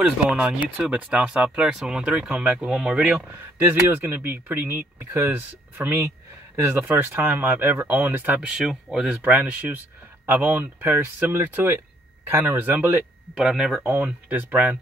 What is going on YouTube? It's Down South Player 713 coming back with one more video. This video is going to be pretty neat because for me, this is the first time I've ever owned this type of shoe or this brand of shoes. I've owned pairs similar to it, kind of resemble it, but I've never owned this brand,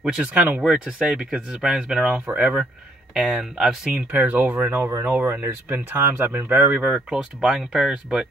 which is kind of weird to say because this brand has been around forever and I've seen pairs over and over and over and there's been times I've been very, very close to buying pairs, but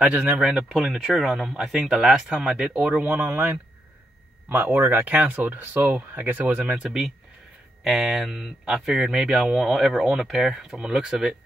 I just never end up pulling the trigger on them. I think the last time I did order one online, my order got canceled. So I guess it wasn't meant to be. And I figured maybe I won't ever own a pair from the looks of it.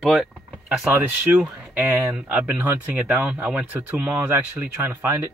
But I saw this shoe and I've been hunting it down. I went to two malls actually trying to find it.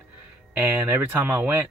And every time I went,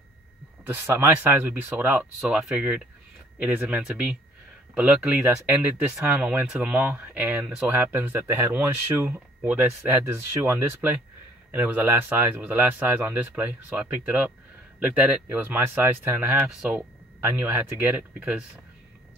the my size would be sold out. So I figured it isn't meant to be. But luckily that's ended this time. I went to the mall and it so happens that they had one shoe. Well, they had this shoe on display and it was the last size. It was the last size on display. So I picked it up looked at it it was my size 10 and a half so i knew i had to get it because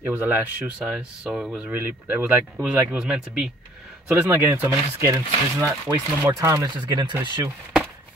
it was the last shoe size so it was really it was like it was like it was meant to be. So let's not get into it let's just get into let's not waste no more time. Let's just get into the shoe.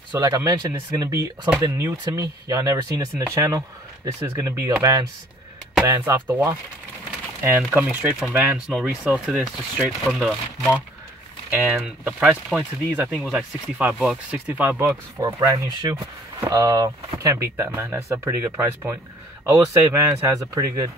So like i mentioned this is gonna be something new to me. Y'all never seen this in the channel. This is gonna be a vans vans off the wall and coming straight from vans no resale to this just straight from the mall and the price point to these i think was like 65 bucks 65 bucks for a brand new shoe. Uh can't beat that man. That's a pretty good price point. I will say vans has a pretty good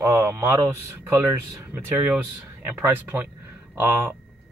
uh models colors materials and price point. Uh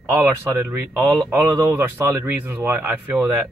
all are solid re all all of those are solid reasons why i feel that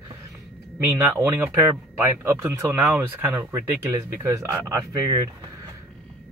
me not owning a pair by up until now is kind of ridiculous because i, I figured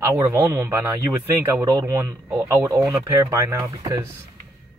i would have owned one by now. You would think i would own one i would own a pair by now because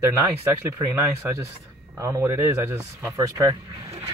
they're nice actually pretty nice. I just i don't know what it is i just my first pair.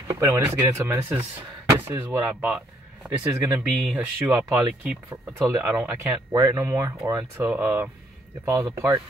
But anyway let's get into it man. This is this is what i bought. This is gonna be a shoe i'll probably keep for, until i don't i can't wear it no more or until uh it falls apart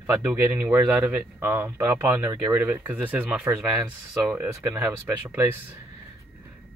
if i do get any wears out of it. Um but i'll probably never get rid of it because this is my first vans so it's gonna have a special place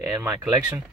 in my collection.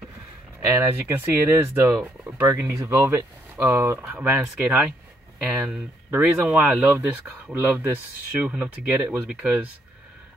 And as you can see it is the burgundy velvet uh vans Sk8-Hi and the reason why I love this love this shoe enough to get it was because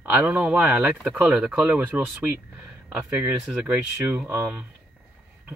I don't know why I liked the color. The color was real sweet. I figured this is a great shoe. Um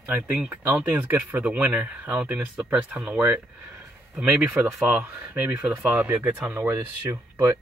I think I don't think it's good for the winter. I don't think this is the best time to wear it. But maybe for the fall maybe for the fall it'd be a good time to wear this shoe. But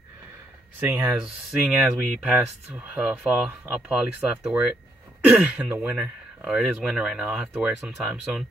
seeing as seeing as we passed uh, fall I'll probably still have to wear it in the winter. Or it is winter right now I'll have to wear it sometime soon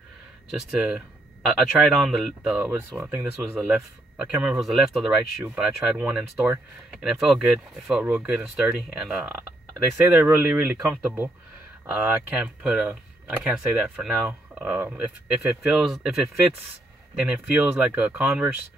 just to I, I tried on the the was I think this was the left I can't remember if it was the left or the right shoe, but I tried one in store and it felt good. It felt real good and sturdy, and uh, they say they're really really comfortable. Uh, I can't put a I can't say that for now. Um, if if it feels if it fits and it feels like a Converse,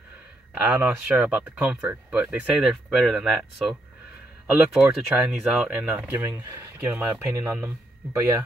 I'm not sure about the comfort, but they say they're better than that. So I look forward to trying these out and uh, giving giving my opinion on them. But yeah,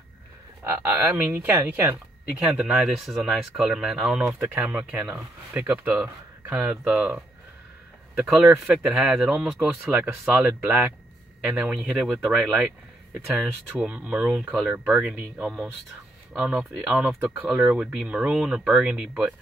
I, I mean you can't you can't you can't deny this is a nice color, man. I don't know if the camera can uh, pick up the kind of the the color effect it has. It almost goes to like a solid black, and then when you hit it with the right light, it turns to a maroon color, burgundy almost. I don't know if I don't know if the color would be maroon or burgundy, but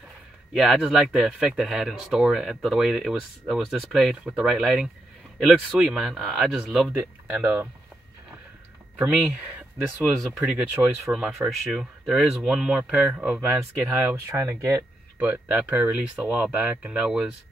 yeah, I just like the effect it had in store and the way that it was it was displayed with the right lighting. It looks sweet, man. I, I just loved it, and uh, for me, this was a pretty good choice for my first shoe. There is one more pair of Vans Sk8-Hi I was trying to get, but that pair released a while back, and that was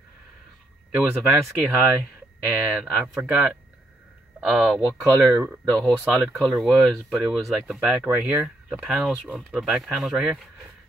it was a Vans Sk8-Hi, and I forgot uh, what color the whole solid color was, but it was like the back right here, the panels, the back panels right here.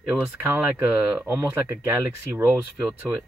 It was kind of like a almost like a galaxy rose feel to it.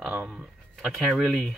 Um, I can't really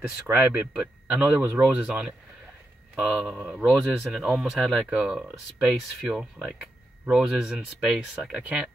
describe it, but I know there was roses on it uh, roses and it almost had like a space feel like roses in space. Like I can't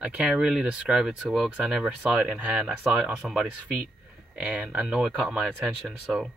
I can't really describe it too well because I never saw it in hand. I saw it on somebody's feet and I know it caught my attention so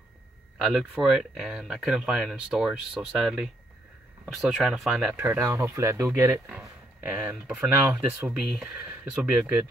I looked for it and I couldn't find it in stores so sadly I'm still trying to find that pair down. Hopefully I do get it. And but for now this will be this will be a good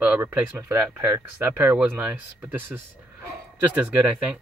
uh, replacement for that pair because that pair was nice but this is just as good I think.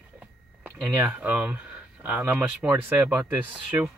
And yeah um uh, not much more to say about this shoe.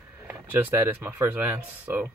Just that it's my first Vans. So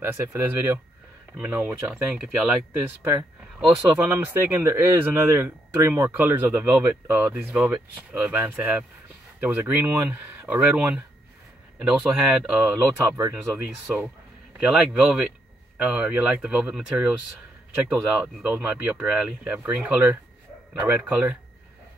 that's it for this video. Let me know what y'all think if y'all like this pair. Also, if I'm not mistaken, there is another three more colors of the velvet, uh, these velvet uh, Vans they have. There was a green one, a red one, and they also had uh, low top versions of these. So if y'all like velvet uh, if you like the velvet materials, check those out. Those might be up your alley. They have green color and a red color.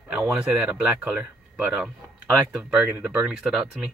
And I want to say they had a black color, but um, I like the burgundy. The burgundy stood out to me.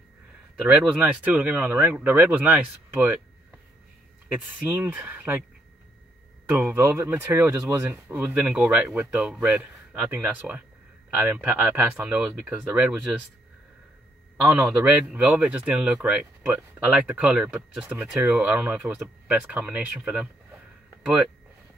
The red was nice too. Don't get me wrong. The red, the red was nice, but it seemed like the velvet material just wasn't didn't go right with the red. I think that's why I didn't I passed on those because the red was just I don't know the red velvet just didn't look right. But I like the color, but just the material I don't know if it was the best combination for them. But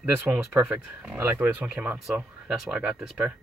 this one was perfect. I like the way this one came out, so that's why I got this pair.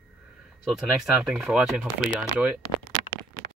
So till next time, thank you for watching. Hopefully y'all enjoy it.